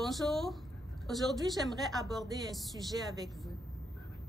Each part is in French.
Bonjour. Aujourd'hui, j'aimerais aborder un sujet avec vous.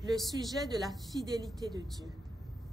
Le sujet de la fidélité de Dieu.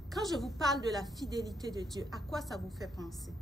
Quand je vous parle de la fidélité de Dieu, à quoi ça vous fait penser?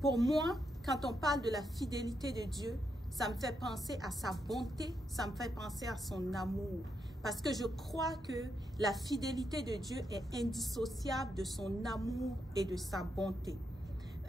Pour moi, quand on parle de la fidélité de Dieu, ça me fait penser à sa bonté, ça me fait penser à son amour. Parce que je crois que la fidélité de Dieu est indissociable de son amour et de sa bonté.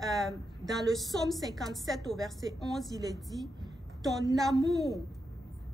Euh, dans le psaume 57 au verset 11, il est dit, ton amour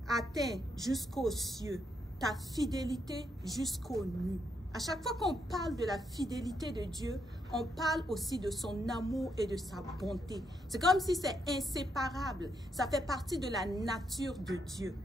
atteint jusqu'aux cieux, ta fidélité jusqu'aux nues. À chaque fois qu'on parle de la fidélité de Dieu, on parle aussi de son amour et de sa bonté. C'est comme si c'est inséparable. Ça fait partie de la nature de Dieu.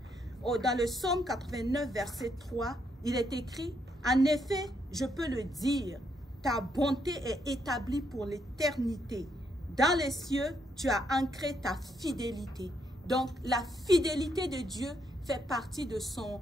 Oh, dans le psaume 89, verset 3, il est écrit, En effet, je peux le dire, ta bonté est établie pour l'éternité. Dans les cieux, tu as ancré ta fidélité. Donc, la fidélité de Dieu fait partie de son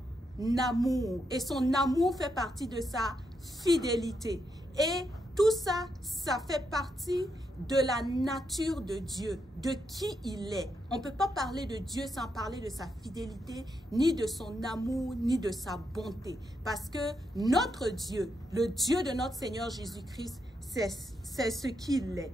amour. Et son amour fait partie de sa fidélité. Et tout ça, ça fait partie de la nature de Dieu, de qui il est. On ne peut pas parler de Dieu sans parler de sa fidélité, ni de son amour, ni de sa bonté. Parce que notre Dieu, le Dieu de notre Seigneur Jésus-Christ, c'est ce qu'il est.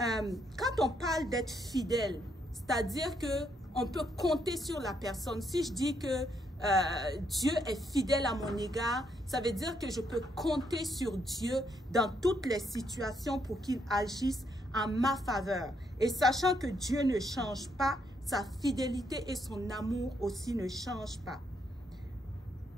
Euh, quand on parle d'être fidèle, c'est-à-dire que on peut compter sur la personne. Si je dis que euh, Dieu est fidèle à mon égard, ça veut dire que je peux compter sur Dieu dans toutes les situations pour qu'il agisse en ma faveur. Et sachant que Dieu ne change pas, sa fidélité et son amour aussi ne changent pas.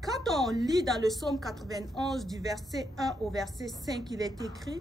Quand on lit dans le psaume 91 du verset 1 au verset 5, il est écrit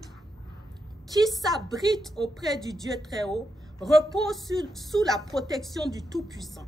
« Qui s'abrite auprès du Dieu très haut repose sous la protection du Tout-Puissant.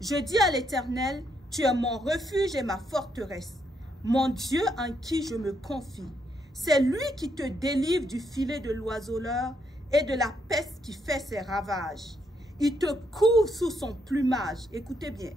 Je dis à l'Éternel, tu es mon refuge et ma forteresse, mon Dieu en qui je me confie. C'est lui qui te délivre du filet de l'oiseleur et de la peste qui fait ses ravages. Il te couvre sous son plumage. Écoutez bien.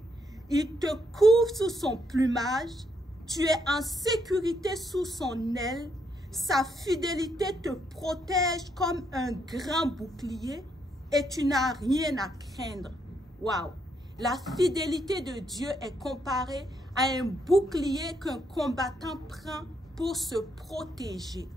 Il te couvre sous son plumage. Tu es en sécurité sous son aile. Sa fidélité te protège comme un grand bouclier et tu n'as rien à craindre. Waouh! La fidélité de Dieu est comparée à un bouclier qu'un combattant prend pour se protéger.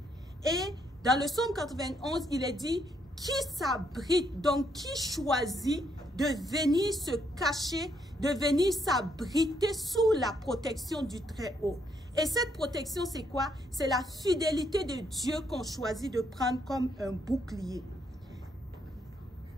Et dans le psaume 91, il est dit, qui s'abrite, donc qui choisit de venir se cacher, de venir s'abriter sous la protection du Très-Haut? Et cette protection, c'est quoi? C'est la fidélité de Dieu qu'on choisit de prendre comme un bouclier.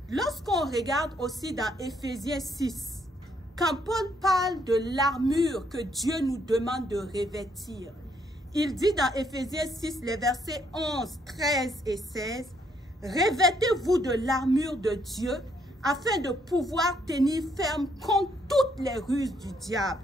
Lorsqu'on regarde aussi dans Éphésiens 6, quand Paul parle de l'armure que Dieu nous demande de revêtir, il dit dans Éphésiens 6, les versets 11, 13 et 16, « Revêtez-vous de l'armure de Dieu afin de pouvoir tenir ferme contre toutes les ruses du diable.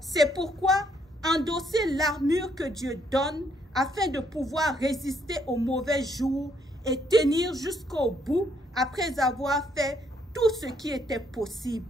C'est pourquoi endossez l'armure que Dieu donne afin de pouvoir résister aux mauvais jours et tenir jusqu'au bout après avoir fait tout ce qui était possible.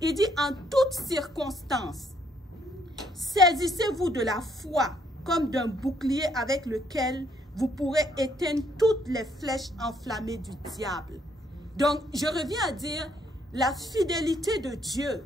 Il dit en toutes circonstances, saisissez-vous de la foi comme d'un bouclier avec lequel vous pourrez éteindre toutes les flèches enflammées du diable. Donc, je reviens à dire, la fidélité de Dieu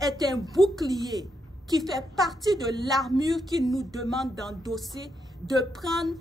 est un bouclier qui fait partie de l'armure qu'il nous demande d'endosser, de prendre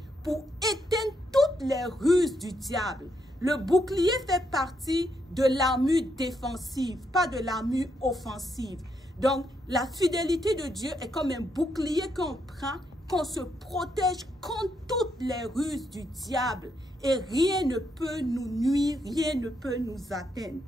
les ruses du diable. Le bouclier fait partie de l'armure défensive, pas de l'armure offensive. Donc, la fidélité de Dieu est comme un bouclier qu'on prend, qu'on se protège contre toutes les ruses du diable. Et rien ne peut nous nuire, rien ne peut nous atteindre.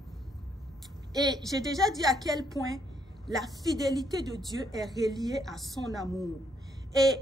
Et j'ai déjà dit à quel point la fidélité de Dieu est reliée à son amour. Et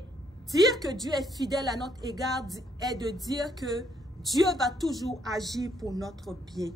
dire que Dieu est fidèle à notre égard est de dire que Dieu va toujours agir pour notre bien.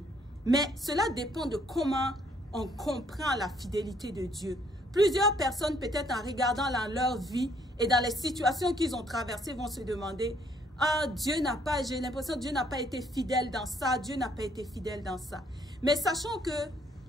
Mais cela dépend de comment on comprend la fidélité de Dieu. Plusieurs personnes, peut-être en regardant dans leur vie et dans les situations qu'ils ont traversées, vont se demander, ah, Dieu n'a pas, j'ai l'impression Dieu n'a pas été fidèle dans ça, Dieu n'a pas été fidèle dans ça. Mais sachant que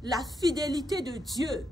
la fidélité de Dieu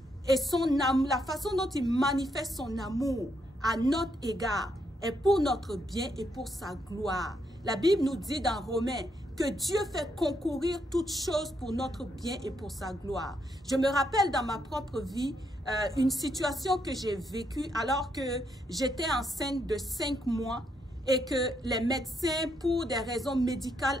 et son la façon dont il manifeste son amour à notre égard est pour notre bien et pour sa gloire. La Bible nous dit dans Romains que Dieu fait concourir toutes choses pour notre bien et pour sa gloire. Je me rappelle dans ma propre vie euh, une situation que j'ai vécue alors que j'étais enceinte de cinq mois et que les médecins, pour des raisons médicales,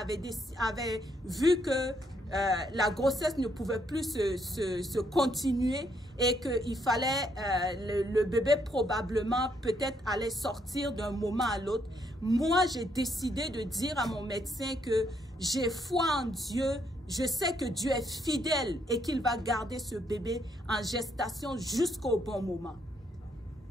avaient, avaient vu que euh, la grossesse ne pouvait plus se, continuer et qu'il fallait, euh, le, le, bébé probablement peut-être allait sortir d'un moment à l'autre. Moi, j'ai décidé de dire à mon médecin que j'ai foi en Dieu, je sais que Dieu est fidèle et qu'il va garder ce bébé en gestation jusqu'au bon moment.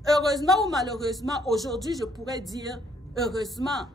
Heureusement ou malheureusement, aujourd'hui, je pourrais dire heureusement,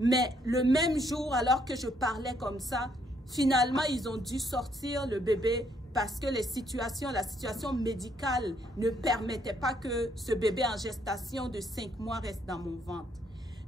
mais le même jour, alors que je parlais comme ça, finalement, ils ont dû sortir le bébé parce que les situations, la situation médicale ne permettait pas que ce bébé en gestation de cinq mois reste dans mon ventre.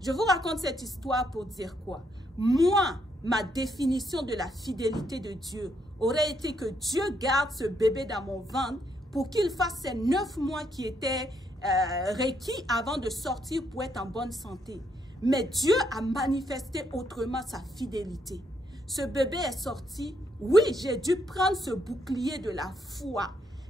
Je vous raconte cette histoire pour dire quoi? Moi, ma définition de la fidélité de Dieu aurait été que Dieu garde ce bébé dans mon ventre pour qu'il fasse ces neuf mois qui étaient euh, requis avant de sortir pour être en bonne santé. Mais Dieu a manifesté autrement sa fidélité. Ce bébé est sorti. Oui, j'ai dû prendre ce bouclier de la foi,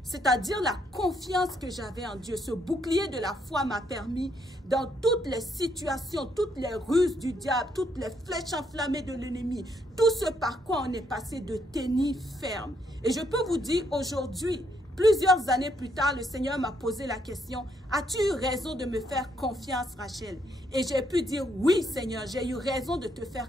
c'est-à-dire la confiance que j'avais en Dieu. Ce bouclier de la foi m'a permis, dans toutes les situations, toutes les ruses du diable, toutes les flèches enflammées de l'ennemi, tout ce par quoi on est passé de tenir ferme. Et je peux vous dire aujourd'hui, Plusieurs années plus tard, le Seigneur m'a posé la question, as-tu eu raison de me faire confiance, Rachel? Et j'ai pu dire, oui, Seigneur, j'ai eu raison de te faire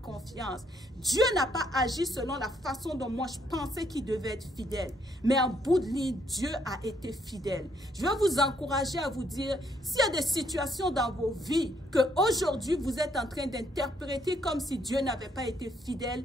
confiance. Dieu n'a pas agi selon la façon dont moi je pensais qu'il devait être fidèle. Mais en bout de ligne, Dieu a été fidèle. Je veux vous encourager à vous dire, s'il y a des situations dans vos vies que aujourd'hui vous êtes en train d'interpréter comme si Dieu n'avait pas été fidèle,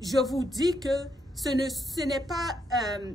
je vous dis que ce pas, euh,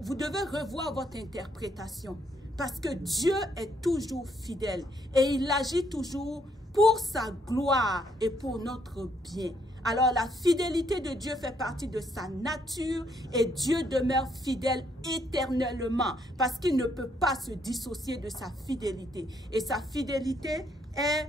vous devez revoir votre interprétation parce que Dieu est toujours fidèle et il agit toujours pour sa gloire et pour notre bien. Alors la fidélité de Dieu fait partie de sa nature et Dieu demeure fidèle éternellement parce qu'il ne peut pas se dissocier de sa fidélité. Et sa fidélité est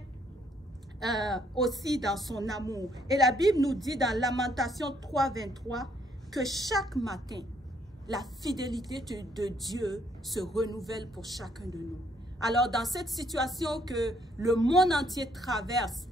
euh, aussi dans son amour. Et la Bible nous dit dans Lamentation 3, 23, que chaque matin, la fidélité de Dieu se renouvelle pour chacun de nous. Alors, dans cette situation que le monde entier traverse,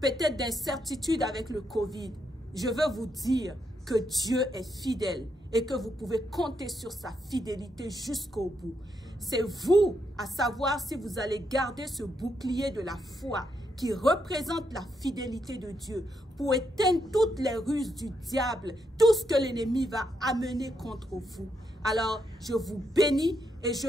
peut-être d'incertitude avec le Covid, je veux vous dire que Dieu est fidèle et que vous pouvez compter sur sa fidélité jusqu'au bout. C'est vous à savoir si vous allez garder ce bouclier de la foi qui représente la fidélité de Dieu pour éteindre toutes les ruses du diable, tout ce que l'ennemi va amener contre vous. Alors, je vous bénis et je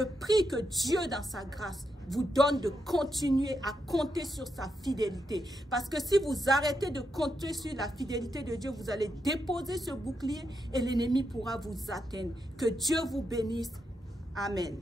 prie que Dieu, dans sa grâce, vous donne de continuer à compter sur sa fidélité. Parce que si vous arrêtez de compter sur la fidélité de Dieu, vous allez déposer ce bouclier et l'ennemi pourra vous atteindre. Que Dieu vous bénisse. Amen.